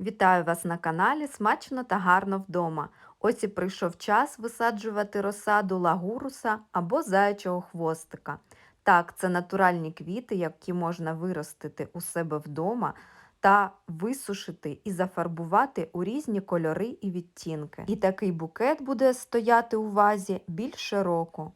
Вітаю вас на каналі Смачно та гарно вдома. Ось і прийшов час висаджувати розсаду лагуруса або заячого хвостика. Так, це натуральні квіти, які можна виростити у себе вдома та висушити і зафарбувати у різні кольори і відтінки. І такий букет буде стояти у вазі більше року.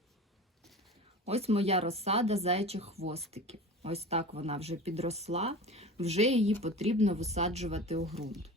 Ось моя розсада зайчих хвостиків. Ось так вона вже підросла, вже її потрібно висаджувати у ґрунт.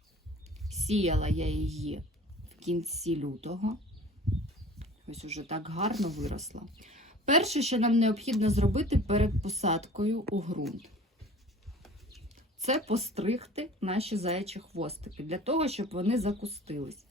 Сіяла я її в кінці лютого. Ось уже так гарно виросла. Перше, що нам необхідно зробити перед посадкою у ґрунт, це постригти наші заячі хвостики, для того, щоб вони закустились.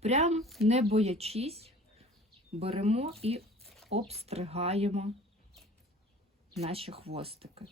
Прям не боячись, беремо і обстригаємо наші хвостики.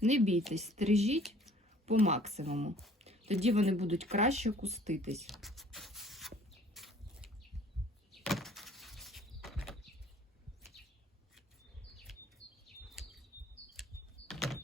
Не бійтесь, стрижіть по максимуму. Тоді вони будуть краще куститись.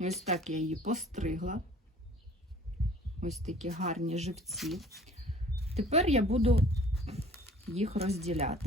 Ось так я її постригла. Ось такі гарні живці. Тепер я буду їх розділяти.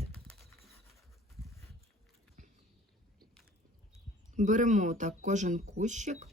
Беремо так кожен кущик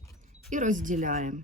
і розділяємо.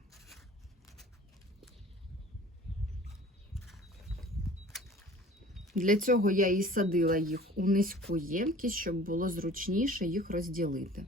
Для цього я і садила їх у низьку ємкість, щоб було зручніше їх розділити.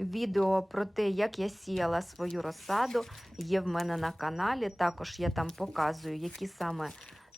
Відео про те, як я сіяла свою розсаду, є в мене на каналі. Також я там показую, які саме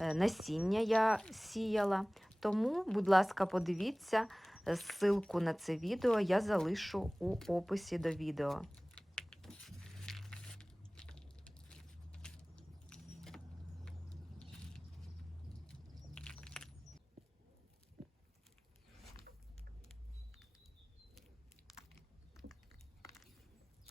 е, насіння я сіяла. Тому, будь ласка, подивіться, е, ссылку на це відео я залишу у описі до відео.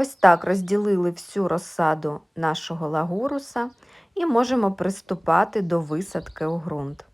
Ось так розділили всю розсаду нашого лагуруса і можемо приступати до висадки у ґрунт.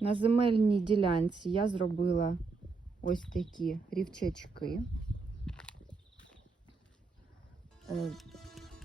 На земельній ділянці я зробила ось такі рівчачки. Е,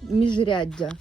Міжряддя,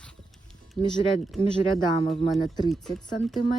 міжряд, між рядами в мене 30 см.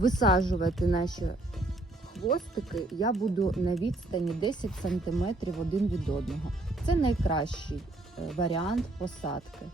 Висаджувати наші хвостики я буду на відстані 10 см один від одного. Це найкращий е, варіант посадки.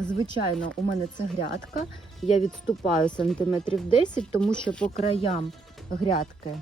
Звичайно, у мене це грядка. Я відступаю сантиметрів 10, тому що по краям грядки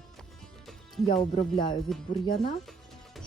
я обробляю від бур'яна,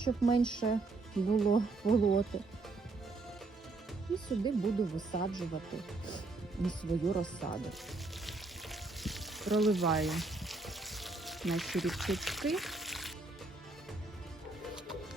щоб менше було полоти. І сюди буду висаджувати свою розсаду. Проливаю наші рівчачки,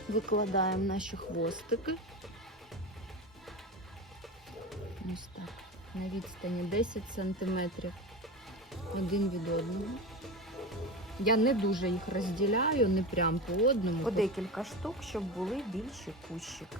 викладаємо наші хвостики. Ось так. На відстані 10 сантиметрів один від одного. Я не дуже їх розділяю, не прям по одному. По декілька штук, щоб були більші кущики.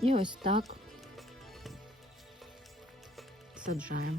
І ось так саджаємо.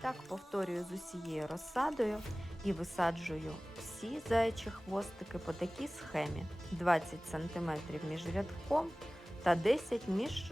Так повторюю з усією розсадою і висаджую всі заячі хвостики по такій схемі: 20 см між рядком та 10 між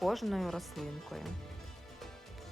кожною рослинкою.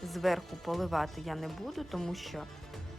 Зверху поливати я не буду, тому що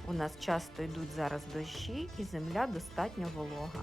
у нас часто йдуть зараз дощі і земля достатньо волога.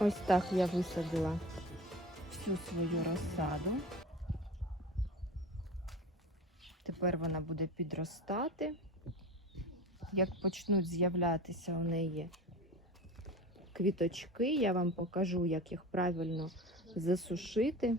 Ось так я висадила всю свою розсаду. Тепер вона буде підростати. Як почнуть з'являтися у неї квіточки, я вам покажу, як їх правильно засушити,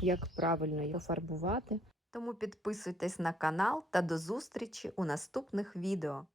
як правильно їх пофарбувати. Тому підписуйтесь на канал та до зустрічі у наступних відео.